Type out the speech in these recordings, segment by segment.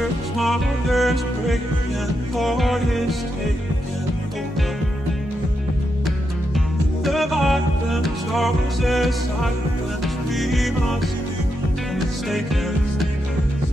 church mothers praying for his taking over. The violence always is silence. We must do mistaken.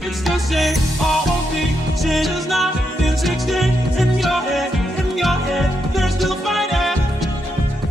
It's the same old thing since 1916. In your head, in your head, they're still fighting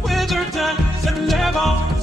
with her tongues and level.